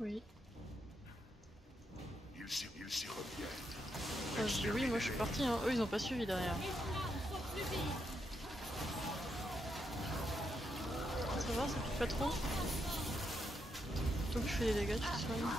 Oui. Ils ils reviennent. Je dis oui, moi je suis parti, hein. eux ils ont pas suivi derrière. Ça pique pas trop que je fais des dégâts, tu te soignes.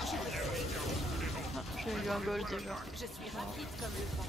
Ah, j'ai eu un gold déjà. Je suis rapide comme le vent.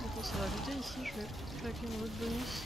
Donc on s'est rajouté ici, je vais claquer mon autre bonus.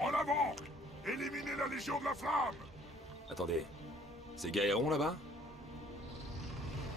En avant De la Flamme Attendez. C'est Gaëron là-bas?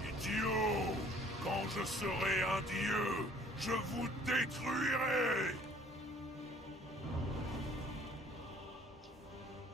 Idiot Quand je serai un dieu, je vous détruirai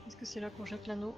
Est-ce que c'est là qu'on jette l'anneau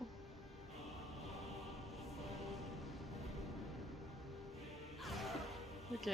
Ok.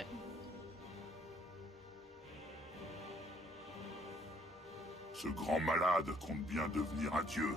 Ce grand malade compte bien devenir un dieu.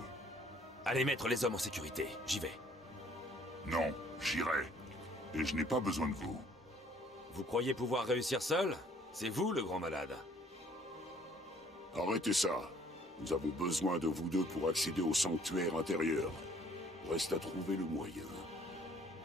Allez mettre les hommes en sécurité. J'y vais. Non, j'irai. Et je n'ai pas besoin de vous. Vous croyez pouvoir réussir seul? C'est vous le grand malade. Arrêtez ça. Nous avons besoin de vous deux pour accéder au sanctuaire intérieur. Reste à trouver le moyen.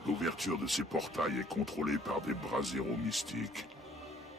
L'ouverture de ces portails est contrôlée par des braséros mystiques.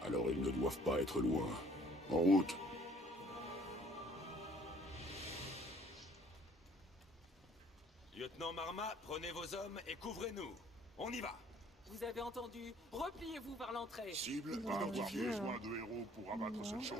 Alors ils ne doivent pas être loin. En route. Lieutenant Marma, prenez vos hommes et couvrez-nous. On y va Vous avez entendu Repliez-vous vers l'entrée. Cible identifiée. Besoin de héros pour abattre cette chose.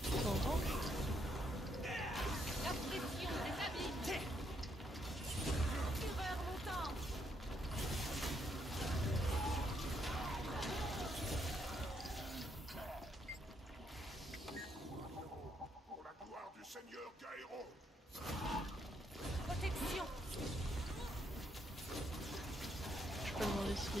Si,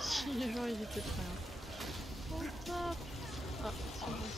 si les gens ils étaient prêts. hein. On tape Ah,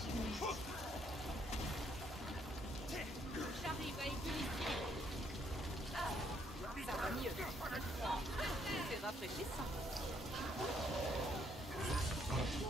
suis... J'arrive à. Ah, ça va mieux. C'est rafraîchissant.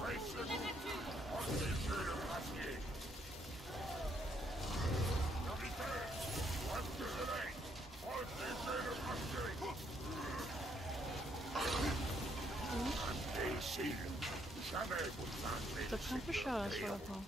La nature. Protégez le brasier. Serviteur, protégez-les. Protégez le brasier. Imbécile. Jamais vous ne pris un peu cher là sur la fin.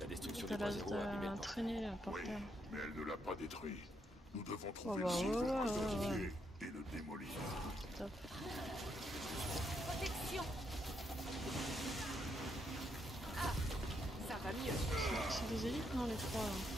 La destruction la Brasero a traîné par Oui, terre. mais elle ne l'a pas détruit. Nous devons trouver bah, le site ouais, de ouais, et le démolir. Top. Protection. Ah, ça va mieux. C'est des élites non les trois là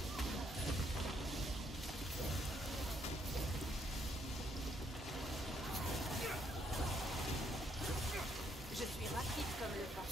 Je suis rapide comme le vent.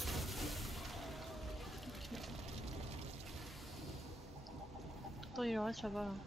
Attends il reste là-bas là.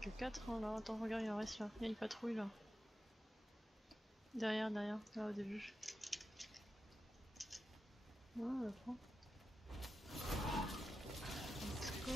Que 4 hein, là. Attends, regarde, il en reste là. Il y a une patrouille là. Derrière, derrière, là au début. Ouais, on va prendre. Let's go.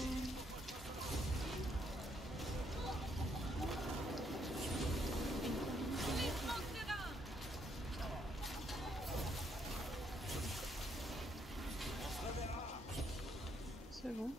C'est bon.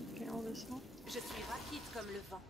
Ok, on descend. Je suis rapide comme le vent.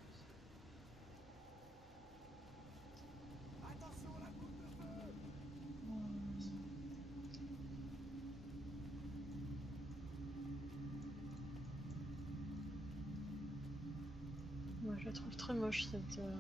Moi je la trouve très moche cette. euh,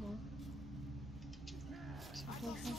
Non. Ce donjon.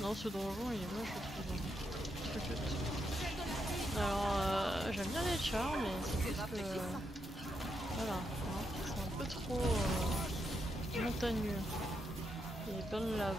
Non, ce donjon il est moche, je trouve. hein. Alors, euh, j'aime bien les chars, mais c'est juste que. Voilà, c'est un peu trop euh, montagneux. Et plein de lave.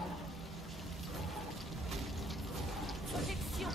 Protection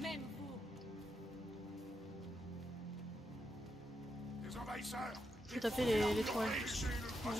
même vous. Les envahisseurs Faut taper les, les tourelles. Ouais.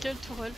Quelle tourelle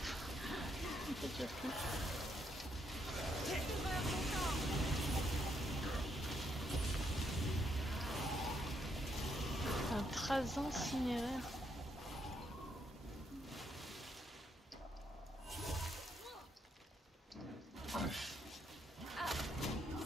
Un trasan cinéraire.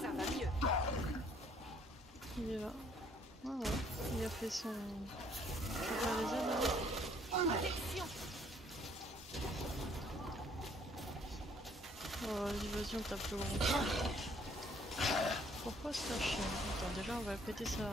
Ça va mieux. Il est là. Ah ouais, il a fait son. Je vais faire les aides là. Protection Grand. Pourquoi ça chien Attends, déjà on va péter ça.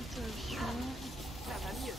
Interruption. Ça va mieux.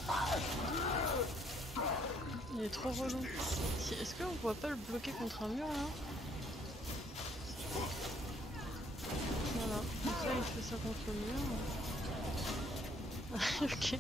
Il est trop relou. Est-ce qu'on pourrait pas le bloquer contre un mur là Voilà, comme ça il fait ça contre le mur. ok.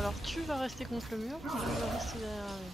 Alors tu vas rester contre le mur, je vais rester derrière lui.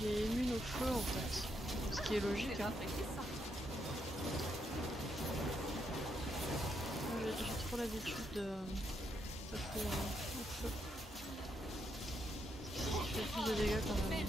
Il est immune au feu en fait. Ce qui est logique hein. J'ai trop l'habitude de taper euh, au feu. Ça fait plus de dégâts quand même.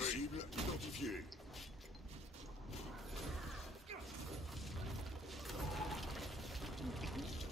Cible identifiée.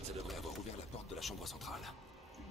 Ça devrait avoir ouvert la porte de la chambre centrale.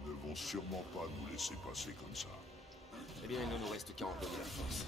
Ils ne vont sûrement pas nous laisser passer comme ça. Eh bien, il ne nous reste qu'à employer la force.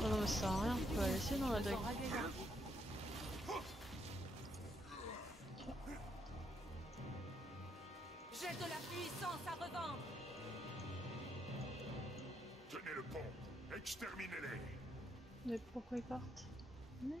Non, non, mais ça sert à rien, on peut la laisser dans la dague. J'ai de la puissance à revendre. Tenez le pont. Exterminez-les. Mais pourquoi ils partent? Mais...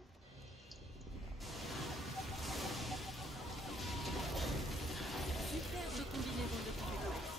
Superbe combinaison de compétences.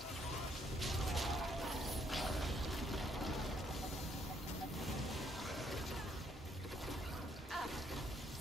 Ah,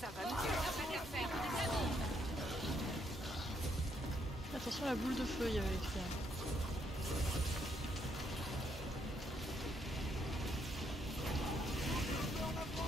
ça va mieux. Ça va bien faire. Attention à la boule de feu, il y avait écrit.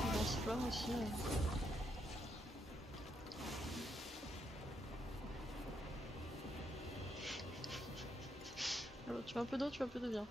Il lance-flamme aussi. hein. Alors, tu veux un peu d'eau, tu veux un peu de viens.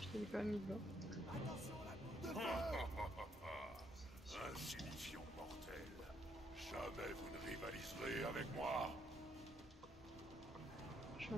Je t'avais quand même mis de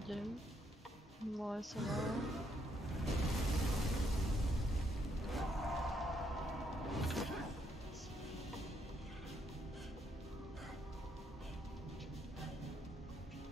Ouais, ça va.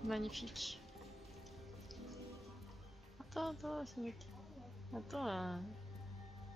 Magnifique. Attends, attends, c'est mec. Attends là.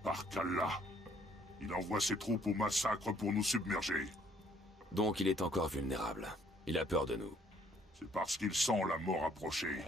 Par qu'Allah. Il envoie ses troupes au massacre pour nous submerger. Donc, il est encore vulnérable. Il a peur de nous. C'est parce qu'il sent la mort approcher.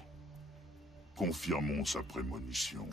Confirmons sa prémonition.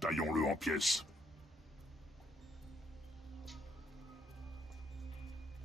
Taillons-le en pièces.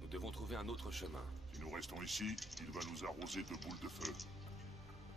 devons trouver un autre chemin. Si nous restons ici, il va nous arroser de boules de feu.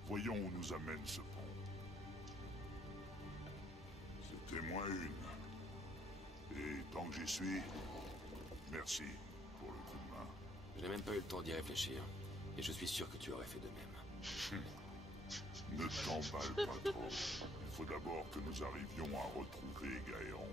Voyons où nous amène ce pont. C'était moins une. Et tant que j'y suis, merci pour le coup de main. Je n'ai même pas eu le temps d'y réfléchir. Et je suis sûr que tu aurais fait de même. Ne t'emballe pas trop. Il faut d'abord que nous arrivions à retrouver Gaëron.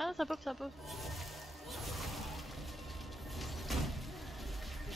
Ah, ça pop, ça pop.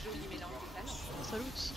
Joli mélange de talents. Ça loot.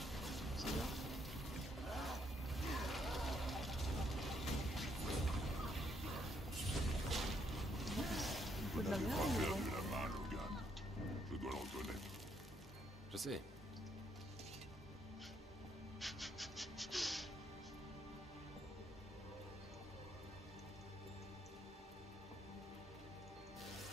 C'est bien.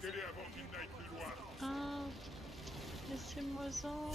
Arrêtez-les avant qu'ils n'aillent plus loin. Ah, laissez-moi-en.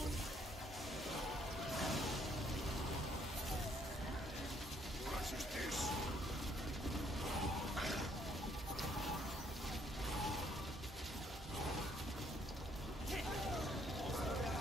Pour la justice.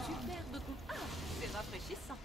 Superbe coup. Ah, c'est rafraîchissant.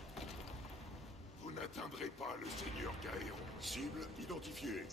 Vous n'atteindrez pas le seigneur Gaëron. Cible identifiée.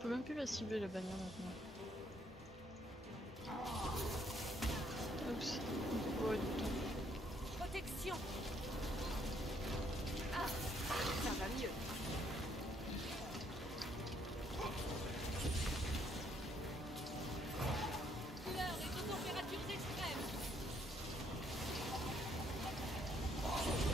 Peut même plus la cibler la bagnole maintenant.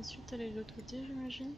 La suite elle est de l'autre côté j'imagine.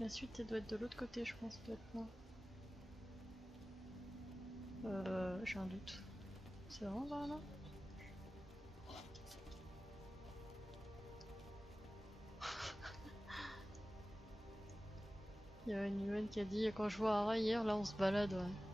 La suite elle doit être de l'autre côté je pense, là. Euh, j'ai un doute. C'est vraiment par là? Il y a une humaine qui a dit quand je vois Ara hier là on se balade ouais.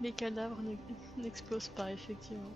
Les cadavres n'ex- n'explosent pas effectivement.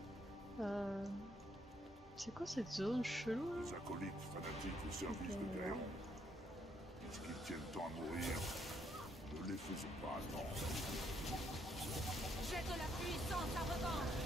Euh... C'est quoi cette zone chelou Les acolytes fanatiques au service de Ok. Gaëron. Puisqu'ils tiennent tant à mourir, ne les faisons pas attendre. Jette de la puissance à revanche.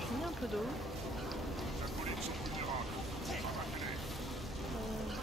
J'ai mis un peu d'eau. Les acolytes sont vulnérables. Euh,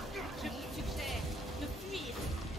Je vous suggère de fuir.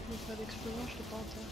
Mais pas d'explosion, je l'ai pas en terre.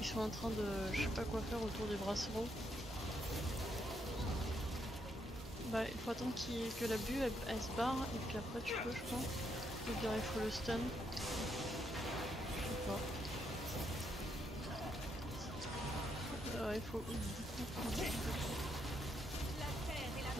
Ils sont en train de je sais pas quoi faire autour des brasseros. Bah il faut attendre que la bulle elle, elle se barre et puis après tu peux je pense. Ou bien il faut le stun. Je sais pas. Euh, il faut beaucoup, beaucoup, beaucoup.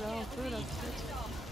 Là un peu là peut-être.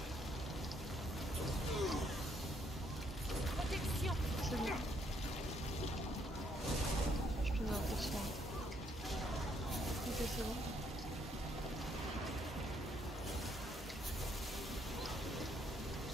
Protection. C'est bon. Je te mets un peu de soin. Ok, c'est bon.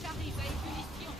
J'arrive à ébullition.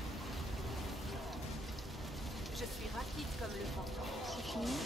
Je suis rapide comme le vent. C'est fini.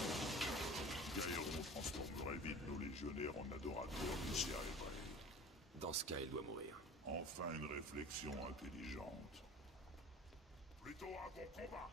Gaëron transformerait vite nos légionnaires en adorateurs du vrai. Dans ce cas, il doit mourir. Une réflexion intelligente. Plutôt un bon combat.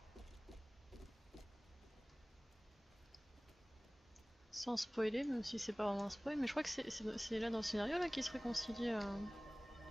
Sans spoiler, même si c'est pas vraiment un spoil, mais je crois que c'est- là dans le scénario là qu'ils se réconcilient euh,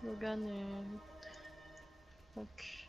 Logan et. Donc.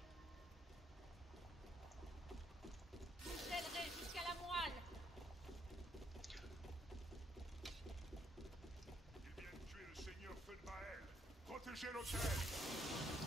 Appreciate 10.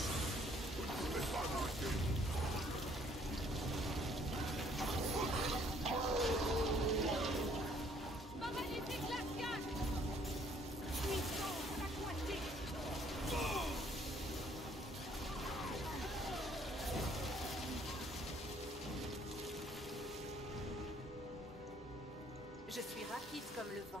Je suis rapide comme le vent.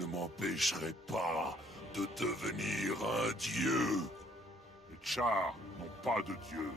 Ne m'empêcherez pas de devenir un dieu. Les chars n'ont pas de dieu.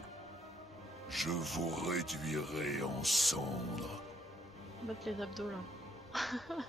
Je vous réduirai en cendres. Battre les abdos là.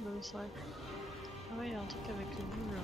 Bah oui, c'est vrai. Ah ouais, il y a un truc avec les boules là.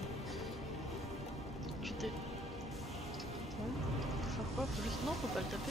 T'es. Ouais. Faut faire quoi? Faut juste. Non, faut pas le taper.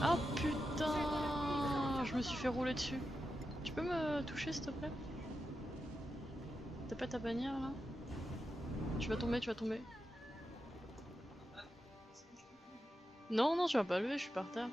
Ah putain Je me suis fait rouler dessus. Tu peux me toucher s'il te plaît? T'as pas ta bannière là? Tu vas tomber, tu vas tomber. Non, non, tu vas pas lever, je suis par terre.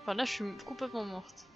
Enfin là, je suis complètement morte.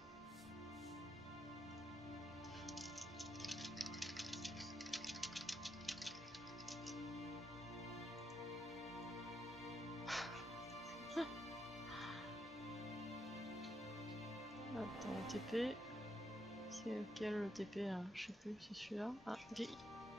C'est lequel le TP là Je sais plus, c'est celui-là. Ah, ok.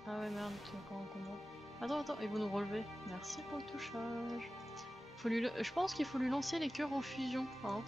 Ah ouais, merde, es encore en combat. Attends, attends, ils vont nous relever. Merci pour le touchage. Faut lui... Je pense qu'il faut lui lancer les cœurs en fusion. Hein.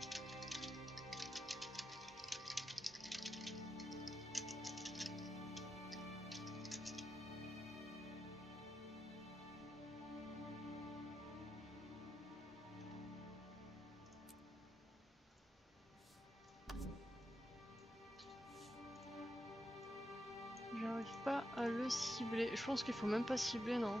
Je pense qu'il faut même pas cibler, non.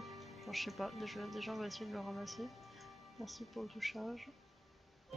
Je sais pas. Déjà, déjà, on va essayer de le ramasser. Merci pour le touchage. Oh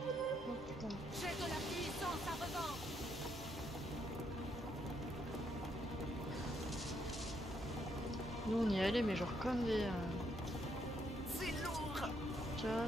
putain. J'ai de la puissance à revendre. Nous, on y est allé, mais genre comme des. euh, C'est lourd. Tu vois,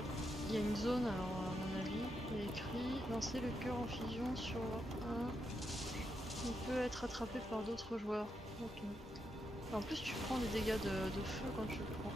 il y a une zone, alors à mon avis, il y a écrit lancer le cœur en fusion sur un. Il peut être attrapé par d'autres joueurs. Ok. En plus, tu prends des dégâts de, feu quand tu le prends.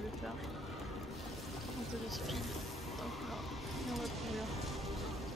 Je voulais faire. Un peu de speed. Hop là. On va courir.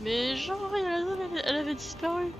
Mais genre, elle, elle avait disparu.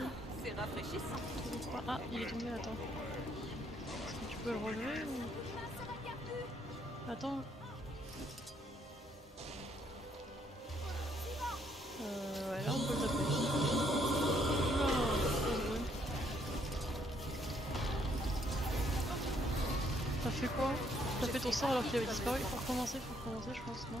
Fait ton sort alors qu'il avait disparu Faut recommencer, faut recommencer je pense, non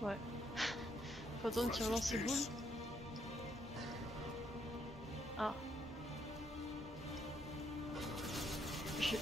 Ouais. Ouais. Faut attendre qu'il relance ses boules. Ah. J'ai...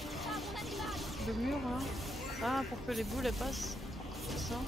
Le mur là Ah, pour que les boules elles passent. C'est ça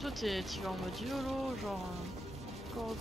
Toi t'es- tu vas en mode YOLO, genre... euh, corps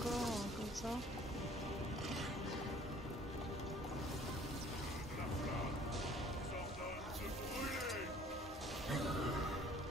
ça.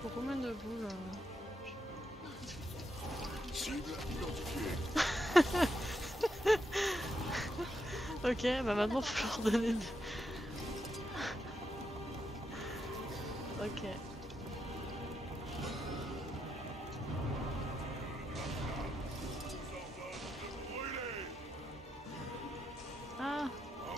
Pour combien de boules euh Cible identifiée. Ok, bah maintenant faut leur donner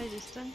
Ah, il est stun.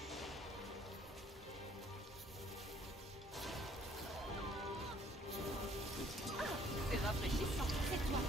C'est rafraîchissant. C'est toi.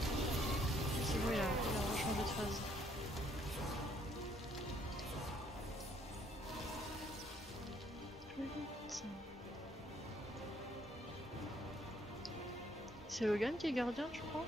C'est bon, il a, il a rechangé de phase. C'est Logan qui est gardien, je crois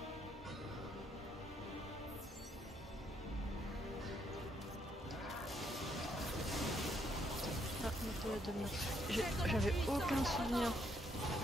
J'avais aucun souvenir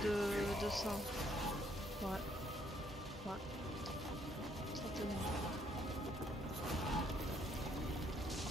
de, de ça. Ouais. Ouais. Certainement.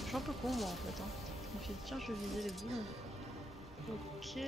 Je suis un peu con moi en fait. Hein. Je me suis dit tiens je vais viser les boules. Ok.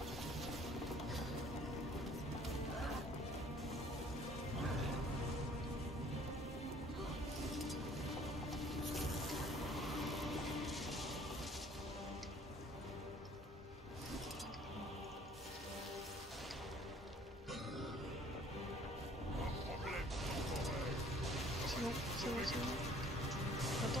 Attends.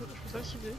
Je peux pas le cibler.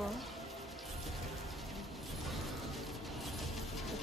Quoi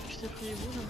Je t'ai pris les boules.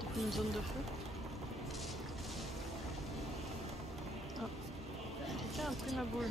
T'as pris une zone de feu. Ah. Quelqu'un a pris ma boule.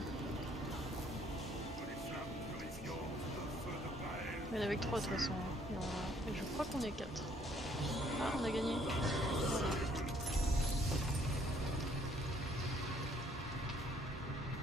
Il y en avait que 3 de toute façon. hein. Et, je crois qu'on est 4. Ah, on a gagné.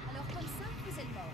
Alors comme ça, vous êtes mort.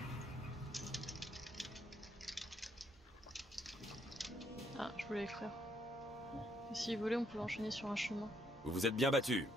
Ah, je voulais écrire. Et S'il on pouvait enchaîner sur un chemin. Vous vous êtes bien battu.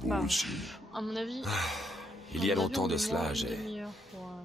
Vous Bah, aussi. À mon avis. Il y a longtemps on de cela, j'ai euh,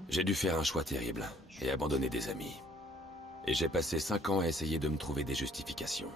j'ai dû faire un choix terrible et abandonner des amis. Et j'ai passé cinq ans à essayer de me trouver des justifications.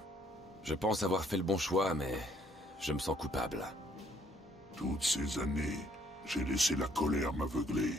Je pense avoir fait le bon choix, mais je me sens coupable. Toutes ces années, j'ai laissé la colère m'aveugler.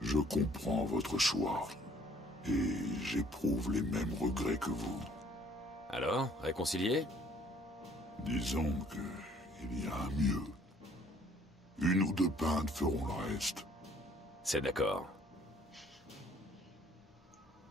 Je comprends votre choix. Et j'éprouve les mêmes regrets que vous. Alors, réconcilié Disons que il y a un mieux. Une ou deux pintes feront le reste. C'est d'accord.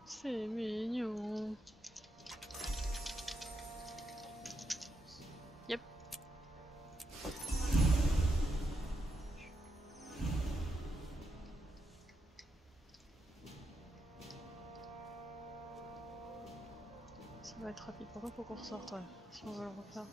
C'est mignon. Va être rapide. Pourquoi faut qu'on ressorte ouais, si on veut le refaire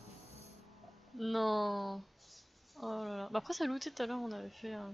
Non. Oh là là. Bah après ça looté tout à l'heure on avait fait un...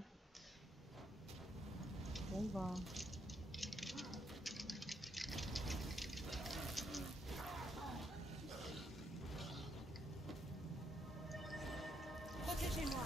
Bon bah... Protégez-moi.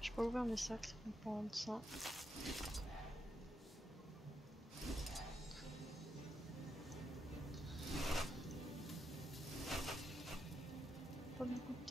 Je pas ouvert mes sacs, me prend ça.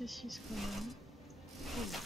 Pas beaucoup de T6 quand même.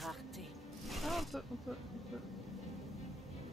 Rareté. Ah, on peut, on peut, on peut.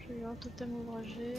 J'ai eu un totem ouvragé.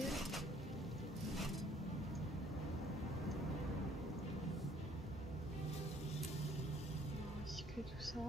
On va recycler tout ça.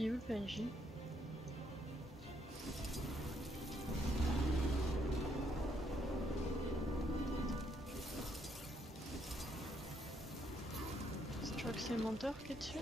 Il est où le PNJ Je crois que c'est le menteur qui est dessus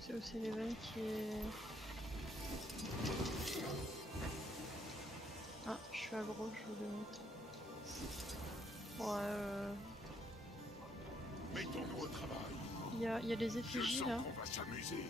C'est aussi l'Even qui est... Ah, je suis aggro, je vais le mettre. Ouais, euh... Mettons-nous au travail. Il y a, y a des effigies là. qu'on va s'amuser.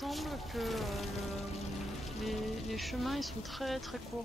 Semble que euh, le- les, les chemins ils sont très très courts.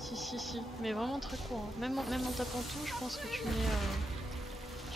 Si si si, mais vraiment très courts. hein. Même, en, même en tapant tout, je pense que tu mets, euh,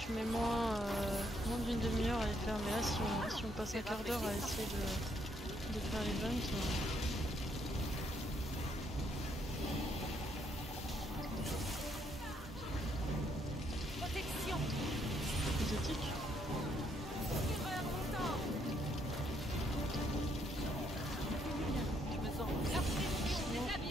tu mets moins, euh, moins d'une demi-heure à les faire. Mais là, si on, si on passe un quart d'heure à essayer de, de faire les ventes,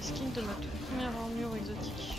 C'était la skin de ma toute première armure exotique.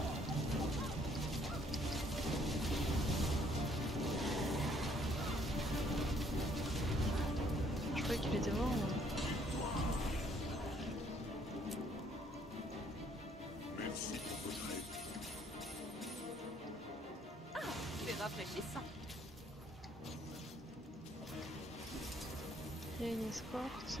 Une escorte.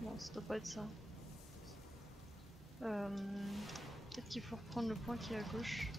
Non, ça doit pas être ça. Euh, Peut-être qu'il faut reprendre le point qui est à gauche.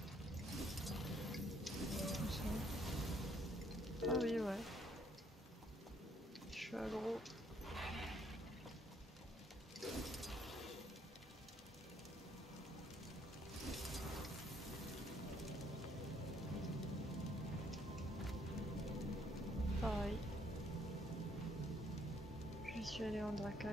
Suis allé en Drakai.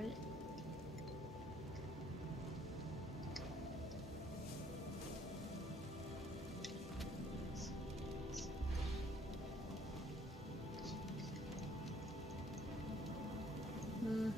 Euh,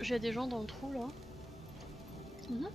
J'ai des gens dans le trou là. Mhm.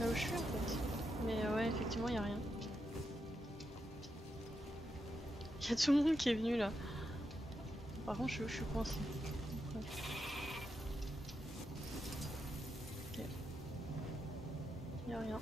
Là où je suis en fait. Mais euh, ouais, effectivement, il a rien. Il y a tout le monde qui est venu là. Par contre, je, suis coincé. Ok. Y a rien.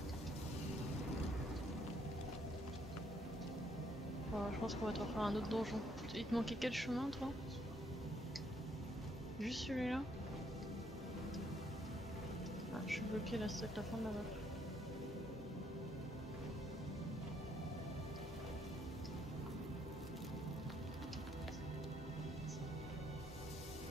Bon, je pense qu'on va te refaire un autre donjon. Il te manquait quel chemin, toi? Juste celui-là? Ah, je suis bloqué là, c'est la fin de la map.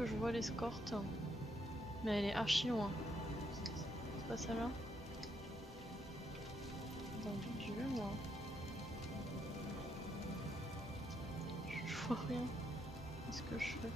Que je vois l'escorte, mais elle est archi loin. C'est pas celle-là Dans le Dieu, moi. Je, vois rien. Qu'est-ce que je fais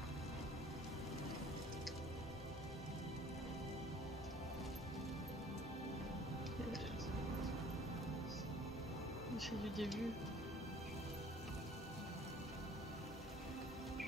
c'est du début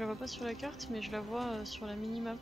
la vois pas sur la carte, mais je la vois euh, sur la minimap.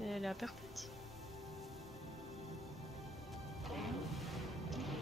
Et elle est à perpète.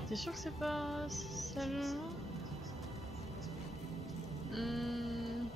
T'es sûr que c'est pas celle-là? Hmm.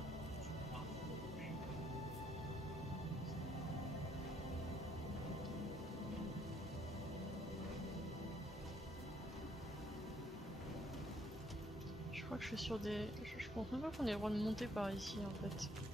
Je crois que je suis sur des... Je, je pense même pas qu'on ait le droit de monter par ici en fait.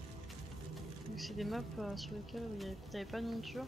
C'est des maps euh, sur lesquelles il y avait- t'avais pas de monture.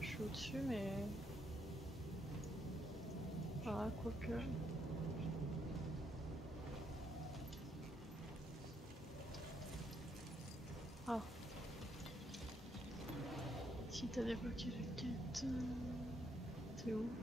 Je suis au-dessus mais... Ah, quoique... Ah. Si t'as débloqué la quête... T'es où?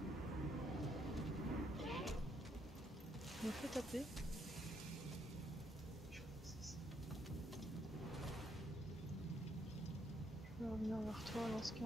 Je me fais taper. Je crois que c'est ça. Je vais revenir vers toi dans ce cas.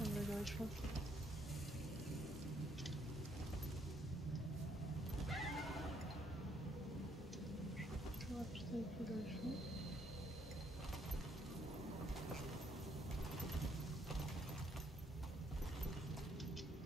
On va aller vérifier. Plus rapide avec le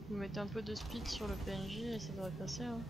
Vous mettez un peu de speed sur le PNJ et ça devrait passer. Hein.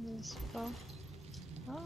N'est-ce pas? Ah.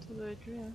Ça doit être lui. Hein.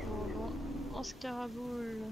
Je rejoins en scaraboule.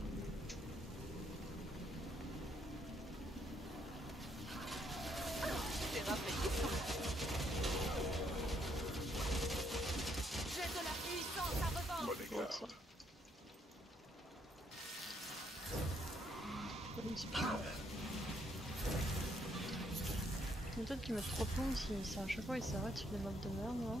Peut-être qu'ils mettent trop plombs si à chaque fois ils s'arrêtent sur des mobs de merde.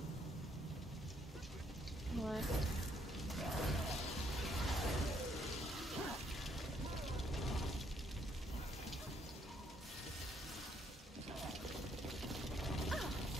Ouais.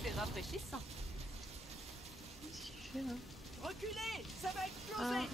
C'est rafraîchissant. Qu'est-ce qu'il fait là Reculez Ça va Ah. exploser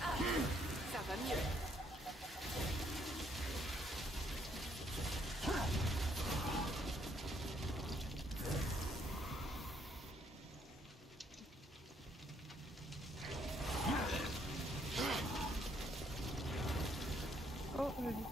Ah, Ça va mieux.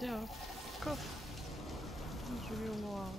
Vidé un coffre. J'ai lu au noir.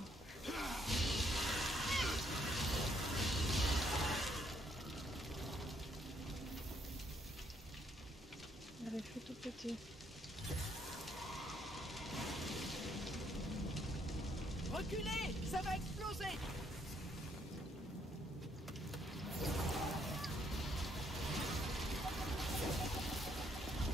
Elle est fait tout péter. Reculez Ça va exploser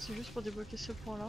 C'est juste pour débloquer ce point là.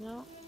Je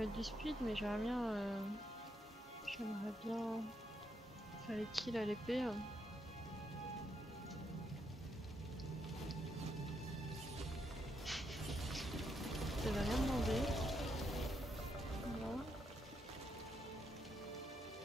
mettre du speed, mais j'aimerais bien. euh, J'aimerais bien faire les kills à l'épée. euh. T'avais rien demandé. Voilà.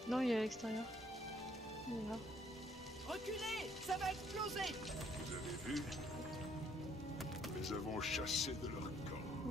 Non, il est à l'extérieur. Il est là. Reculez Ça va exploser Vous avez vu? Nous les avons chassés de leur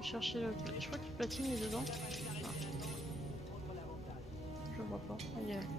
Je crois que le platine est dedans. Je vois pas. Ah.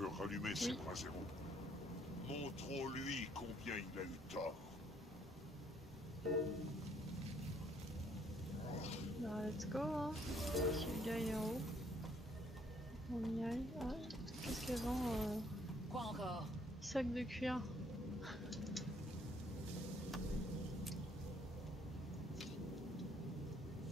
Veut rallumer ses Oui. braséros. Montrons-lui combien il a eu tort. Alors, let's go. Hein. Si le gars est en haut. On y aille. Ah, Qu'est-ce qu'elle vend euh, Quoi encore? Sac de cuir.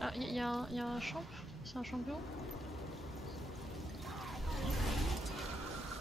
Ah, il y a un champ? C'est un champion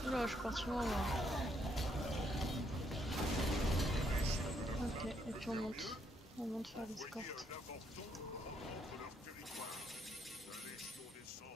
Oula, je suis parti loin là. Ok, et puis on monte. On monte faire l'escorte.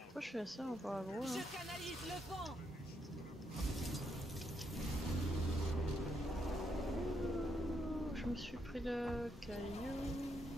Pourquoi je suis seule encore gros là Je canalise le vent Je me suis pris le caillou.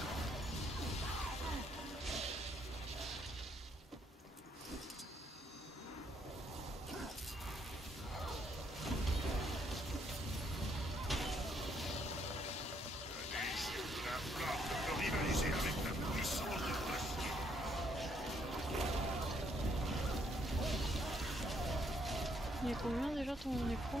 Il est combien déjà ton écran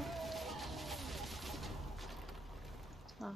Ah,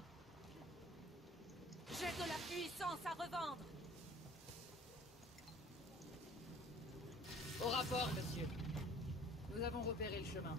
J'ai de la puissance à revendre. Au rapport, monsieur. Nous avons repéré le chemin.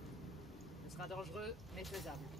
Ce sera dangereux, mais faisable.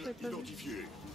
Ah,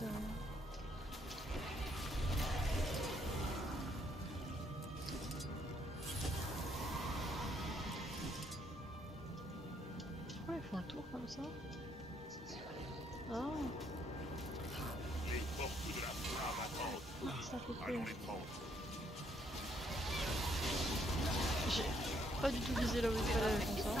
là où il comme ça.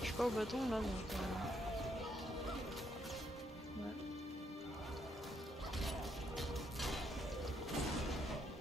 Je suis pas au bâton là donc. euh, Ouais.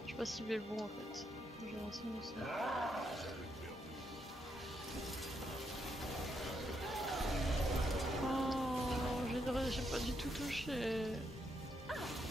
Je sais pas cibler le bon en fait. J'ai lancé une aussi. Oh, j'ai pas du tout touché.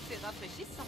C'est rafraîchissant.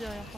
Ah ça a popé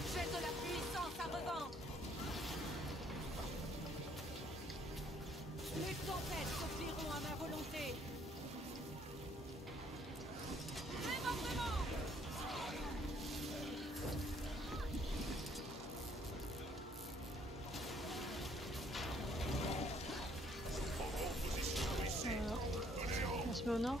On se met au nord,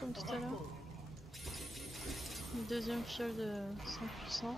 comme tout à l'heure. Deuxième fiole de 100%.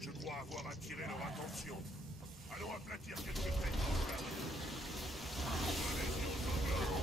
Je crois avoir attiré leur attention. Allons aplatir quelques têtes en flamme. Allez-y aux sanglots.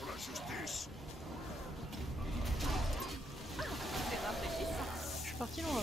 Pour la Je suis parti loin là.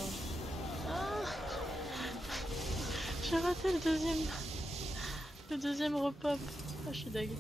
Ah J'ai raté le deuxième. Le deuxième repop. Ah, je suis deg.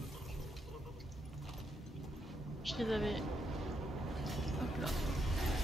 Je les avais. Hop là.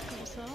Comme ça.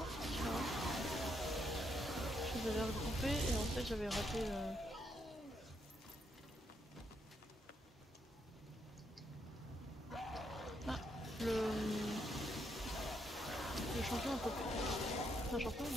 Je les avais regroupés et en fait j'avais raté. Ah, le. Le champion a popé. Un champion ouais.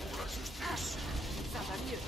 Pour la justice. Ça va mieux.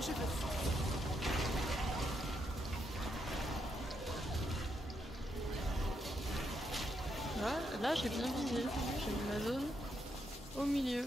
Je le sens. Là, là j'ai bien visé. J'ai mis ma zone au milieu.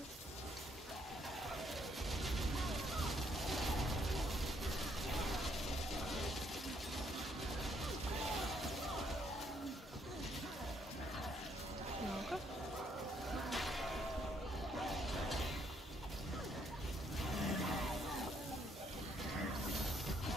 Encore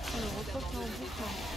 Ah, le là en boucle.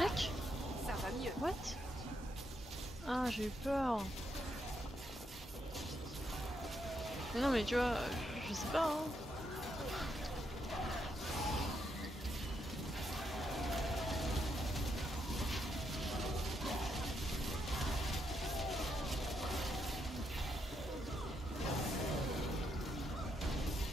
Échec Ça va mieux. What? Ah, j'ai eu peur. Mais non, mais tu vois, je sais pas. Hein.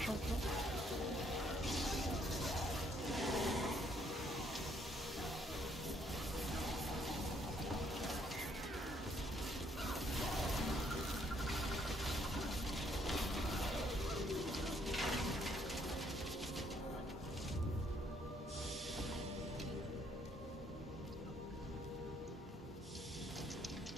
C'est un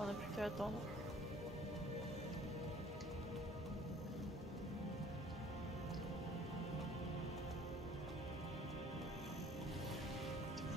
on n'a plus qu'à attendre.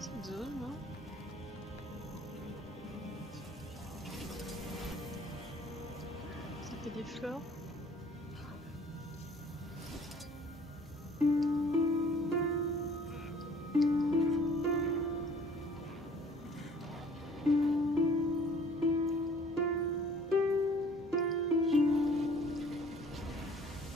C'est une zone, hein Ça fait des fleurs.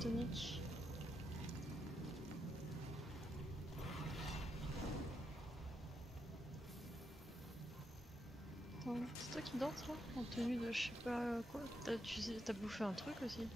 Tonique. C'est toi qui dors toi En tenue de je sais pas quoi T'as tu sais- bouffé un truc aussi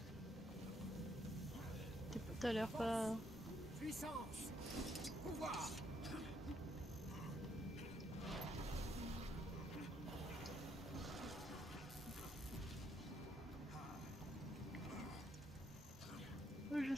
T'as l'air pas...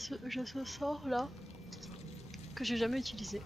J'ai ce sort là que j'ai jamais utilisé.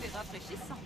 C'est rafraîchissant.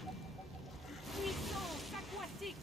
Puissance aquatique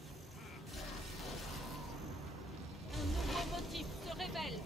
Un nouveau motif se révèle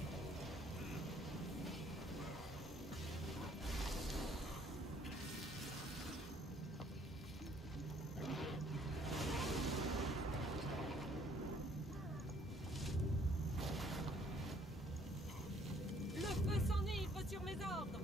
Le feu s'enivre sur mes ordres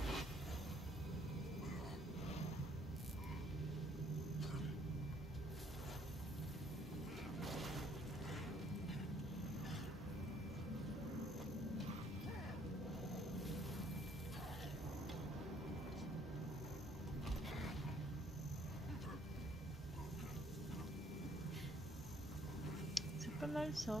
C'est pas mal ça.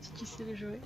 Si tu sais les jouer.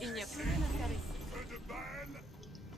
Il n'y a plus rien à faire ici. Feu de Baal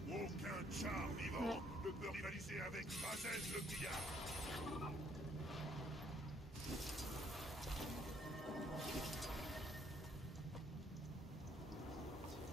Aucun char vivant ne peut rivaliser avec Razel le billard.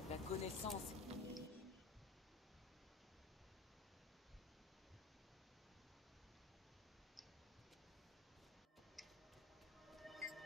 La connaissance.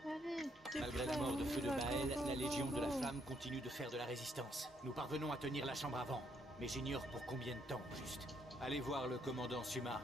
Allez, t'es Malgré prêt, la mort de on y Feu de Baël, la Légion de la. Flamme continue de faire de la résistance. Nous parvenons à tenir la chambre avant, mais j'ignore pour combien de temps, juste. Allez voir le commandant Suma.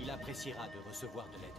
Il appréciera de recevoir de l'aide.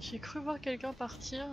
J'ai cru voir quelqu'un partir.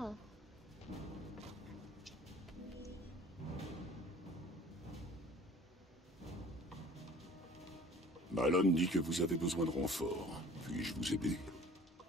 Malone dit que vous avez besoin de renfort. Puis-je vous aider?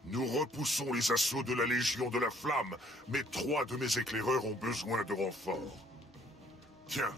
Nous repoussons les assauts de la Légion de la Flamme, mais trois de mes éclaireurs ont besoin de renfort. Tiens,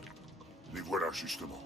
les voilà justement.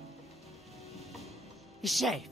Chef,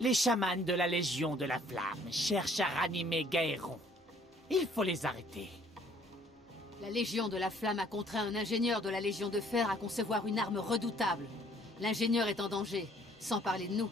les chamans de la Légion de la Flamme cherchent à ranimer Gaëron. Il faut les arrêter. La Légion de la Flamme a contraint un ingénieur de la Légion de Fer à concevoir une arme redoutable. L'ingénieur est en danger, sans parler de nous.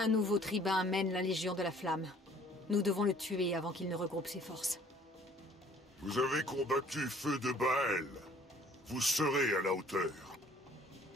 Un nouveau tribun mène la Légion de la Flamme. Nous devons le tuer avant qu'il ne regroupe ses forces. Vous avez combattu Feu de Baal. Vous serez à la hauteur.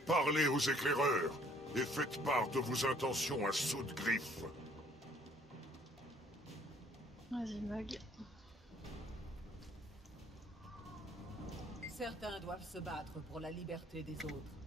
Parlez aux éclaireurs et faites part de vos intentions à Soude Griffe. Vas-y, Mag. Certains doivent se battre pour la liberté des autres.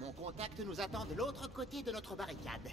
Mon contact nous attend de l'autre côté de notre barricade.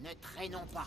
Ne traînons pas.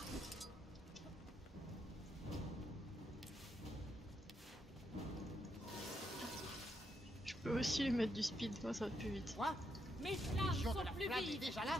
Je peux aussi lui mettre du speed, moi ça va plus vite. Quoi? Mes flammes sont de la plus vives déjà là?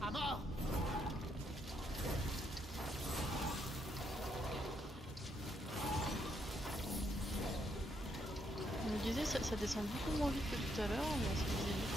À mort On me disait ça, ça descend beaucoup moins vite que tout à l'heure, mais ça faisait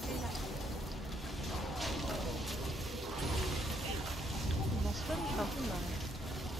vite. Faisons rager la... Dans ce fun, il fait un peu mal.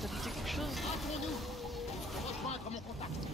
T'as buté quelque chose mon contact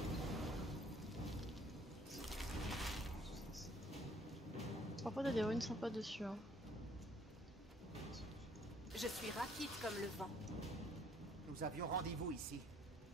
Parfois t'as des runes sympas dessus. Hein. Je suis rapide comme le vent. Nous avions rendez-vous ici.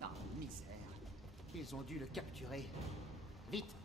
Ah, misère. Ils ont dû le capturer. Vite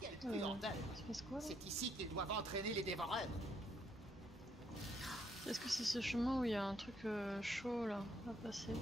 Quelle Euh, C'est ici qu'ils doivent entraîner les dévoreurs. Est-ce que c'est ce chemin où il y a un truc euh, chaud là à passer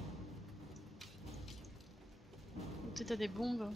peut-être t'as des bombes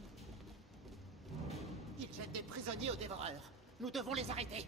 Ils jettent des prisonniers aux dévoreurs. Nous devons les arrêter.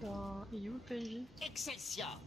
Ben, il est où le Excelsior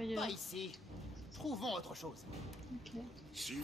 Est Pas ici. Trouvons autre chose. Ok. Je suis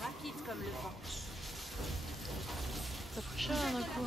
rapide comme le vent. T'as pris cher d'un coup.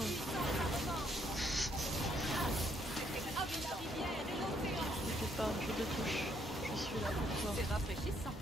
T'inquiète pas, je te touche. Je suis là pour toi. C'est rafraîchissant.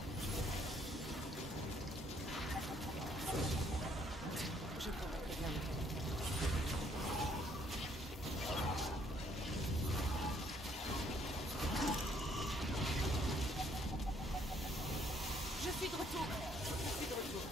Je pourrais très bien le faire. Je suis de retour. Je suis de retour.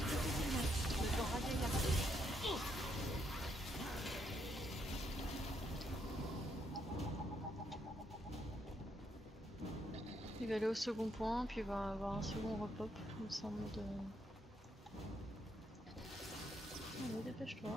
Je suis une Faisons rager la... Il va aller au second point, puis il va avoir un second repop, il me semble de... Allez, dépêche-toi.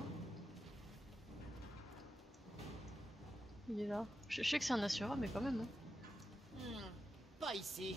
Il est là. Je, sais que c'est un Assura, mais quand même. Hein. Hmm, Pas ici.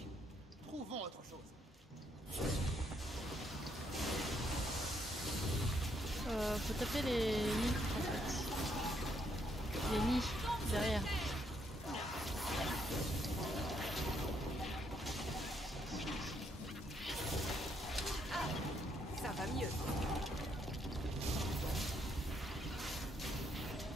Trouvons autre chose. Euh, faut taper les nids en fait. Les nids derrière. Ça va mieux.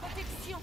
Protection.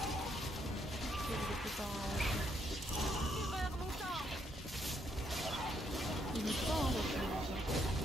Je vais le découper en rocher. Fureur montant. Il lutte pas, hein, donc euh,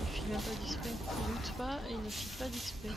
il file même pas d'XP. Il lutte ne file pas d'XP.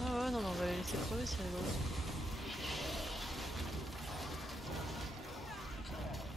Ah ouais, non, non, on va les laisser crever, c'est rigolo.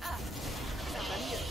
Ça va mieux.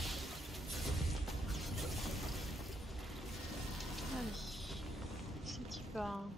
Allez, c'est y part.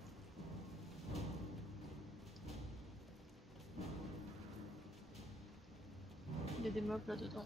Il y a des mobs là-dedans.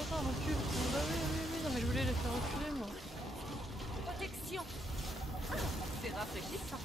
Attends, recule. Ah bah oui, oui, oui, non mais je voulais les faire reculer moi. Protection. C'est rafraîchissant.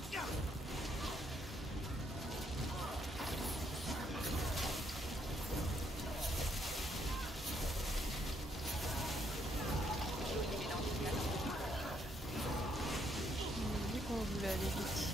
On dit qu'on voulait aller vite.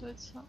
Doit être ça.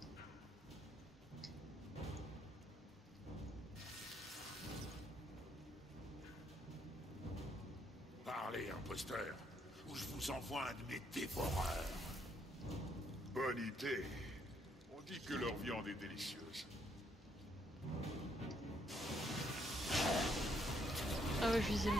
Parlez, imposteur, ou je vous envoie un de mes dévoreurs. Bonne idée. On dit que leur viande est délicieuse. Ah ouais, je visais le.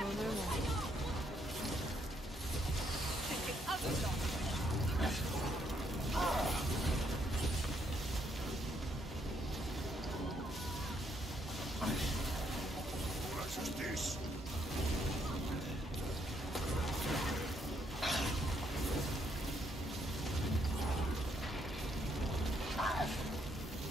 C'était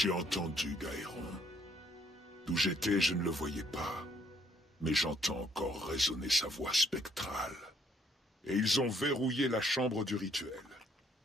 J'ai entendu Gaëron. D'où j'étais, je ne le voyais pas. Mais j'entends encore résonner sa voix spectrale. Et ils ont verrouillé la chambre du rituel.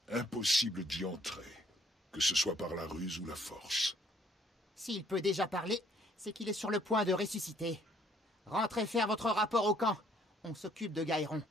Impossible d'y entrer, que ce soit par la ruse ou la force. S'il peut déjà parler, c'est qu'il est sur le point de ressusciter. Rentrez faire votre rapport au camp. On s'occupe de Gaëron.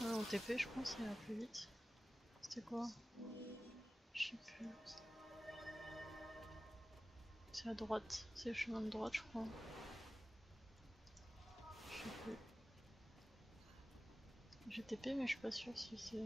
Ouais, au TP, je pense, ça ira plus vite. C'était quoi? Je sais plus. C'est à droite, c'est le chemin de droite, je crois. Je sais plus. J'ai TP, mais je suis pas sûre si c'est.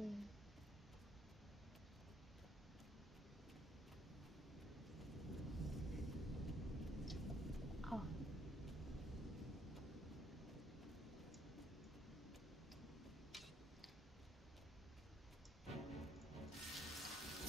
Ah.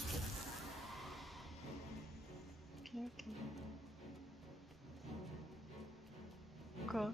Ok, ok. Quoi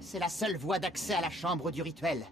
C'est la seule voie d'accès à la chambre du rituel.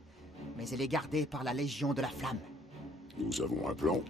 Mais elle est gardée par la Légion de la Flamme. Nous avons un plan.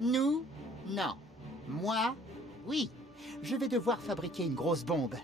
Nous Non. Moi Oui. Je vais devoir fabriquer une grosse bombe.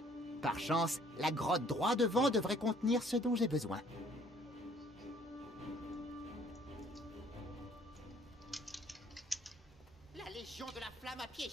Par chance, la grotte droit devant devrait contenir ce dont j'ai besoin.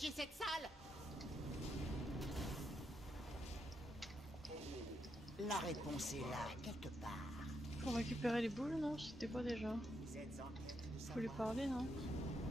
Cette salle La réponse est là, quelque part. Pour récupérer les boules, non C'était quoi déjà Faut lui parler, non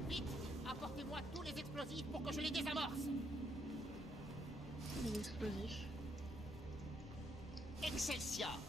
Vite Apportez-moi tous les explosifs pour que je les désamorce Les explosifs. Excelsior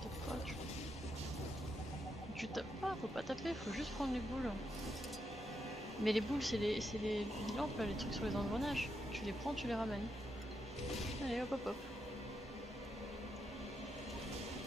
Tape pas, tu... tu tapes pas, faut juste prendre les boules. Mais les boules, c'est les, les, les lampes, là, les trucs sur les engrenages. Tu les prends, tu les ramènes. Allez, hop hop hop.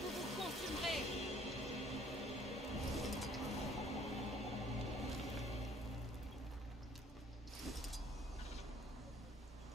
Vous vous consumerez.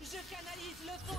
Je canalise le vent.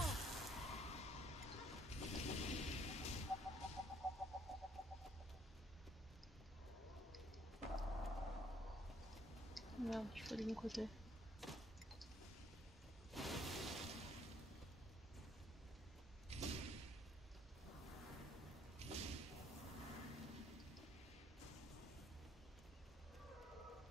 Merde, je suis pas du bon côté.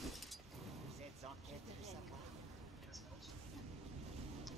Vous êtes en quête de savoir.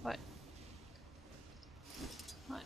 Ouais. Ouais.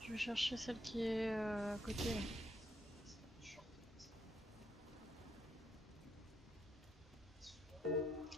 Je vais chercher celle qui est euh, à côté.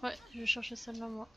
Ouais, je vais chercher celle-là moi.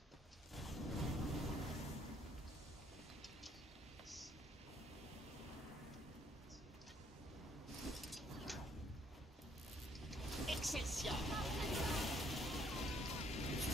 Excelsior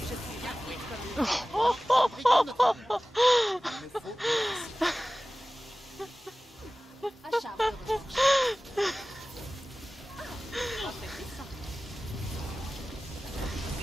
Je suis bien fait comme Fabriquons notre bombe.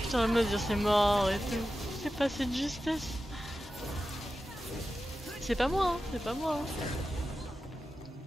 Putain, me dire c'est mort et tout. C'est passé de justesse. C'est pas moi, hein, c'est pas moi. hein.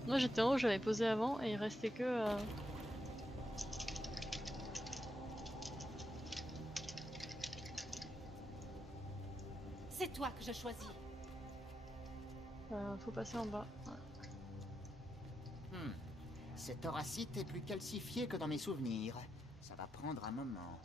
Moi j'étais en haut, j'avais posé avant et il restait que. euh, C'est toi que je choisis. euh, faut passer en bas. Ouais. Hmm. Cet horacite est plus calcifié que dans mes souvenirs. Ça va prendre un moment.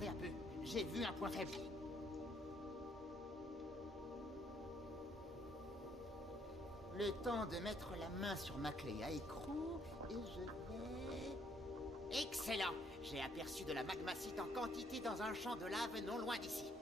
Attendez un peu, j'ai vu un point faible. Le temps de mettre la main sur ma clé à écrou et je vais... Excellent J'ai aperçu de la magmacite en quantité dans un champ de lave non loin d'ici.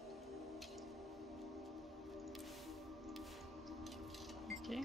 Ok.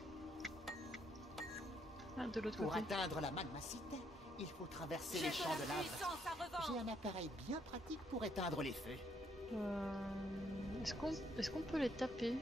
Ah, de l'autre Pour côté. atteindre la magmacite, il faut traverser les champs de lave. J'ai un appareil bien pratique pour éteindre les feux. Euh, Est-ce qu'on est qu'on peut les taper?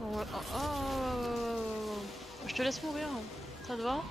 Oh, ouais, oh, oh. Je te laisse mourir, hein. ça te va?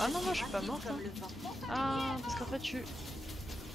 Ah non, moi je suis pas morte. hein. Ah, parce qu'en fait, tu.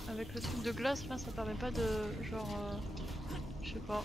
Avec le truc de glace là, ça permet pas de. Genre. euh, Je sais pas.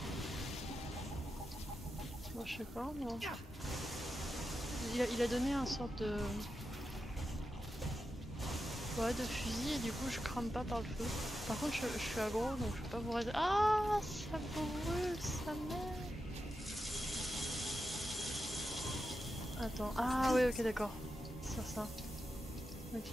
Moi, je sais pas, moi. Il a, il a donné un sorte de. Ouais, de fusil et du coup je crame pas par le feu. Par contre, je, je suis aggro donc je peux pas vous aider. Ah, ça brûle, sa mère. Attends, ah oui, ok, d'accord. Ça, ça. Ok,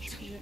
je suis.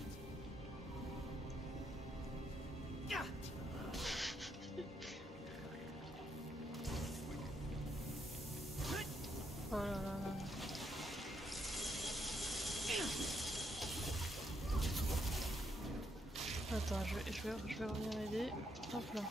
Hop là.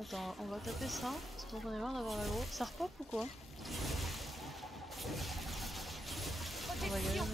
Attends, on va taper ça, parce que j'en ai marre d'avoir l'aggro. Ça repop ou quoi On va galérer là.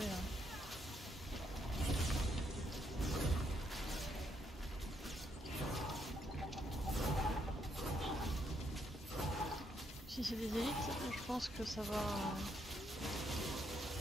Si c'est des élites, je pense que ça va...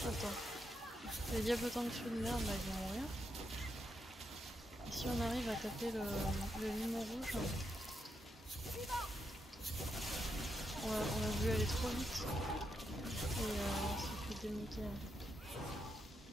Attends. Les diablotins de feu de merde là, ils vont mourir. Si on arrive à taper le, le limon rouge... On a, on a vu aller trop vite. Et euh, on s'est fait démonter.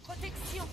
Protection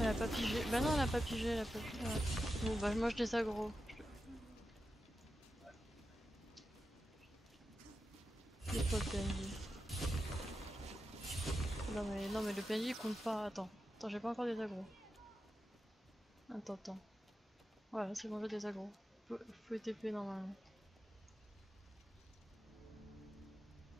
Elle a pas pigé. Bah non, elle a pas pigé, elle a pas pigé. Ouais. Bon bah moi je les aggro. C'est quoi le PNJ Non mais, non mais le PNJ il compte pas. Attends, attends j'ai pas encore des agros. Attends, attends. Voilà, c'est bon, j'ai des agros. Faut, faut TP normalement.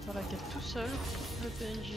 De faire la quête tout seul, le PNJ.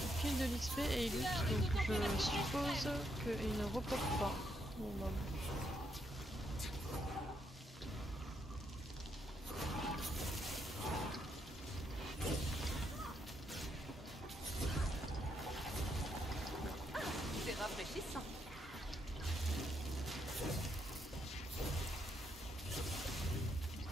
Il file de l'XP et il lutte, donc je suppose qu'il ne reporte pas. Bon, bah,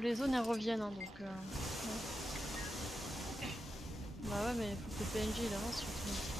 Les zones elles reviennent hein, donc. Euh. Bah ouais, mais faut que le PNJ il avance surtout.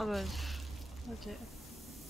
Ah bah... Ok.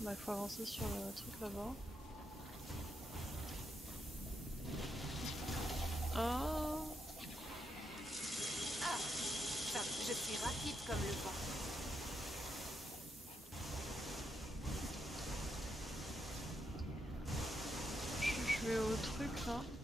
Bah il faut avancer sur le truc là-bas. Oh Ah, ah Je suis rapide comme le vent.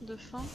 De fin.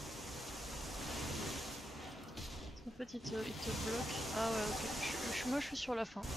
En fait, il te, il te bloque. Ah ouais, ok. Je- moi, je suis sur la fin.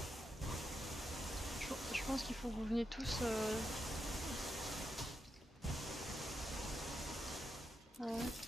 Je, pense qu'il faut que vous veniez tous. euh, Ah.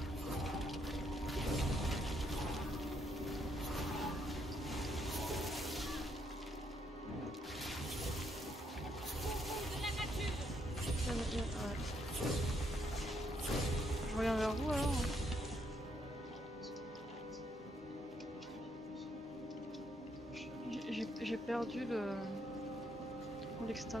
Non,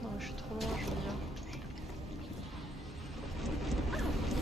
mais je suis trop loin, je veux dire.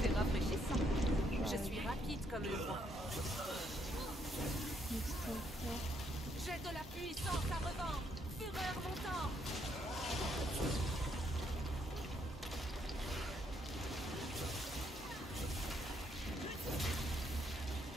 C'est rafraîchissant. Je suis rapide comme le vent. J'ai de la puissance à revendre. Fureur montant.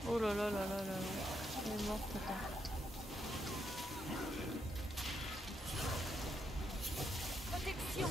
Oh là là là là là là. Elle est morte, attends. Protection.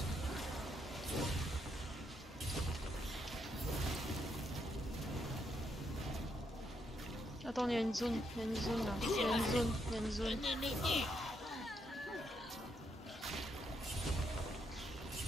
Attends, il y a une zone, il y a une zone là. Il y a une zone, il y a une zone.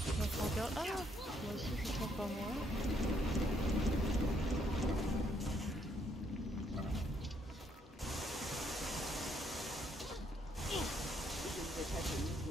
J'entends regarde. Ah Moi aussi je sens pas moi.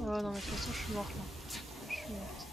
Ouais non mais de toute façon je suis morte là. Je suis morte.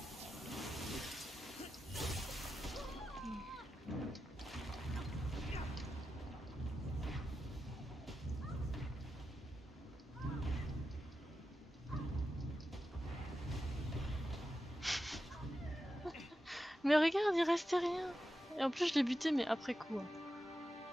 Mais regarde, il restait rien. Et en plus, je l'ai buté, mais après coup. hein.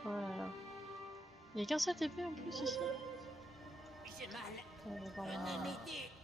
Oh là là. Il y a qu'un seul TP en plus ici. J'ai mal. On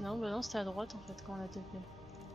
non, bah non, c'était à droite en fait quand on a TP.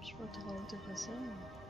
Je sais pas t'es passé. mais-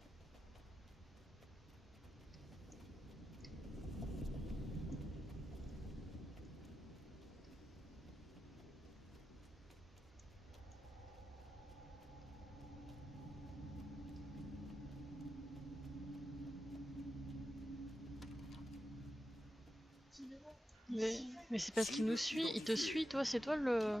Mais, mais c'est parce qu'il nous suit, il te suit, toi, c'est toi le.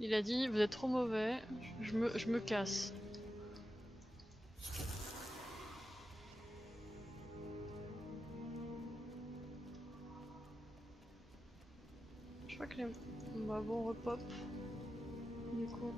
Il a dit, vous êtes trop mauvais, je me, je me casse. Je crois que les. Bah bon, repop. Du coup.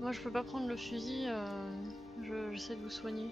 Moi je peux pas prendre le fusil, euh, je- j'essaie de vous soigner.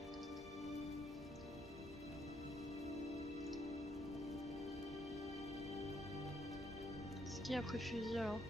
Ce qui a pris fusil alors?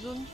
Zone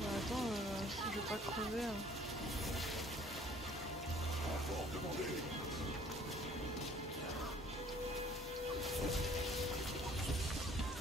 Bah attends, euh, si je veux pas crever. hein.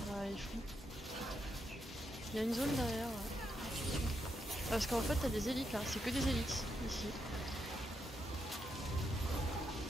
Bah il faut. Il y a une zone derrière. ouais. Parce qu'en fait t'as des élites là, c'est que des élites ici.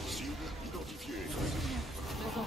Cible identifiée. Faut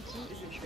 focus. Je je.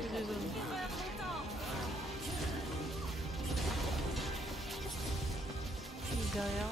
Il est derrière?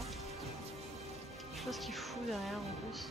Je sais pas ce qu'il fout derrière en plus.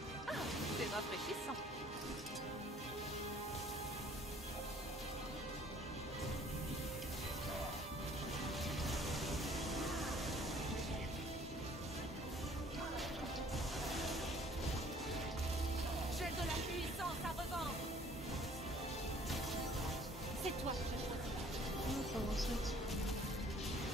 C'est rafraîchissant.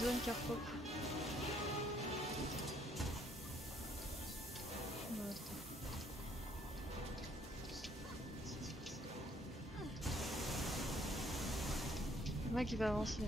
Une zone qui va avancer.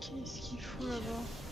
Qu'est-ce qu'il fout là-bas?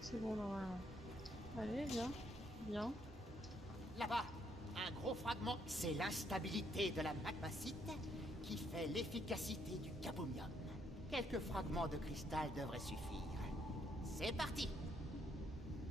C'est bon normalement. Allez, viens. Viens. Là-bas, un gros fragment. C'est l'instabilité de la magmacite qui fait l'efficacité du cabomium. Quelques fragments de cristal devraient suffire. C'est parti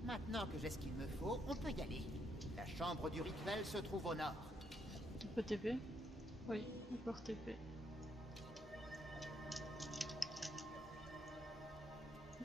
Maintenant que j'ai ce qu'il me faut, on peut y aller. La chambre du rituel se trouve au nord. On peut TP Oui, on peut TP.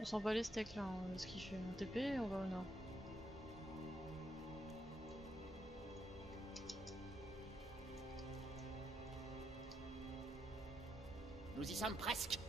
On s'en bat les steaks là, hein, ce qu'il fait. On TP, on va au nord. Nous y sommes presque.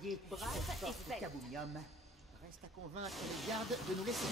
Travailler Brave et faite. cabomium. Reste à convaincre les gardes de nous laisser.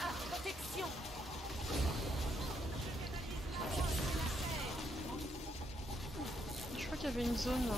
Ah, protection. Je crois qu'il y avait une zone là.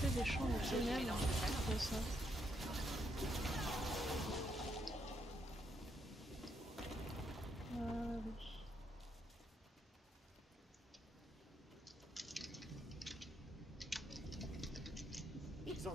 Crée des champs de ténèbres. C'est ça. Ah oui.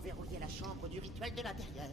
Verrouillé la chambre du rituel de l'intérieur.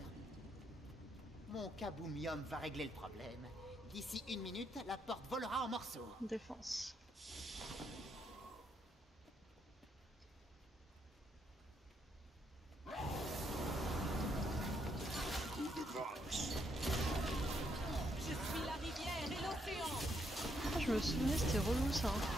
Mon kaboumium va régler le problème. D'ici une minute, la porte volera en morceaux. Défense. Je suis la rivière et l'océan. Ah, je me souvenais, c'était relou ça. Une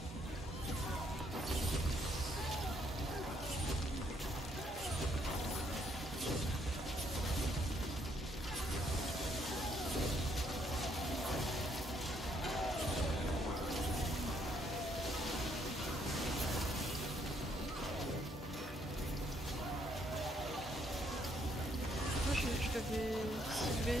ciblé,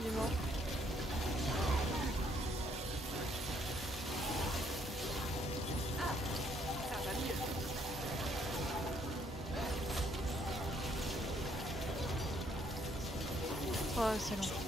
il est mort. Oh c'est long.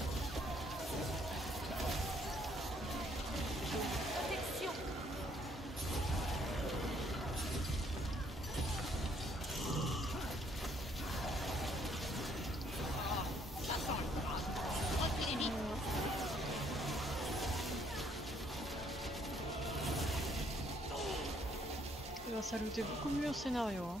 Ça lootait beaucoup mieux en scénario. Hein.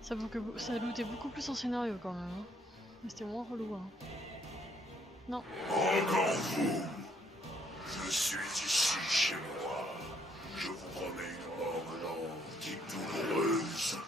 Ça, boucle- ça lootait beaucoup plus en scénario quand même. hein. Mais c'était moins relou. Hein. Non. Encore vous Je suis ici chez moi. Je vous promets une mort lente et douloureuse.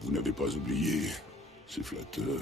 Vous n'avez pas oublié, c'est flatteur.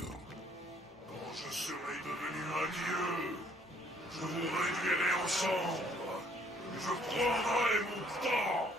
Quand je serai devenu un dieu, je vous réduirai en cendres. Je prendrai mon temps.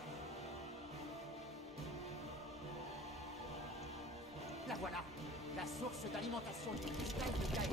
D'alimentation cristal de Gaël.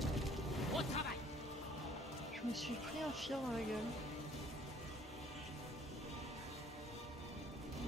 Au travail Je me suis pris un fier dans la gueule.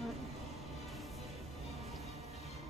Ouais.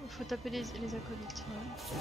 Faut taper les, les acolytes. ouais.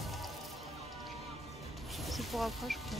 C'est pour après, je crois.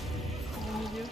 Au milieu.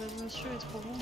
Le monsieur est trop bon.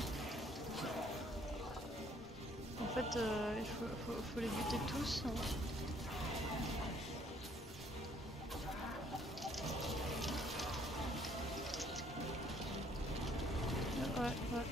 En fait, euh, il faut, les buter tous. Ouais, ouais, ouais.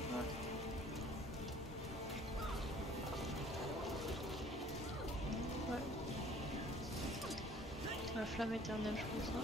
Ouais. La flamme éternelle, je pense. hein.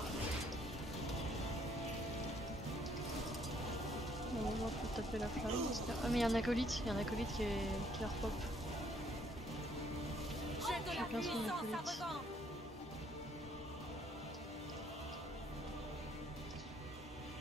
On va taper la flamme. Ah, mais il y a un acolyte, il y a un acolyte qui est, qui est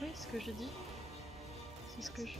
Oui, ce que je dis. C'est ce que je.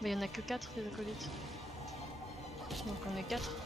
Mais il y en a que 4 des acolytes. Donc on est 4.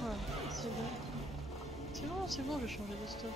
Voilà, c'est bon. C'est bon, c'est bon, je vais changer de stuff.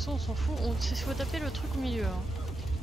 De toute façon, on s'en fout. On... Il faut taper le truc au milieu. hein.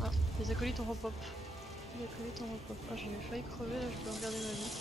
Ah, les acolytes en repop. Les acolytes en repop. Ah, j'ai failli crever là, je peux regarder ma vie.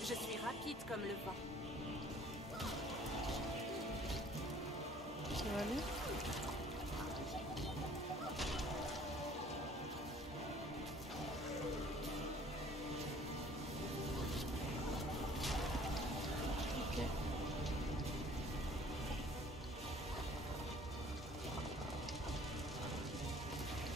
Je suis rapide comme le vent.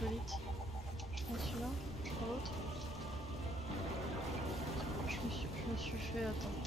Je prends celui-là Je prends l'autre je je me suis fait... Attends.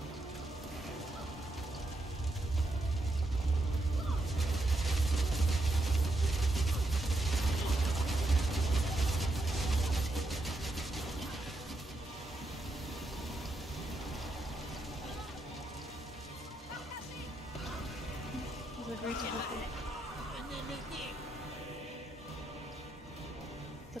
T'as-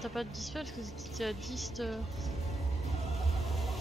T'as pas de dispel parce que t'étais à 10 de...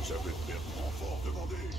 J'avais perdre renfort, demandez.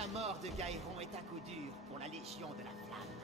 La mort de Gaëron est un coup dur pour la Légion de la Flamme.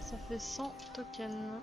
Ça fait 100 tokens.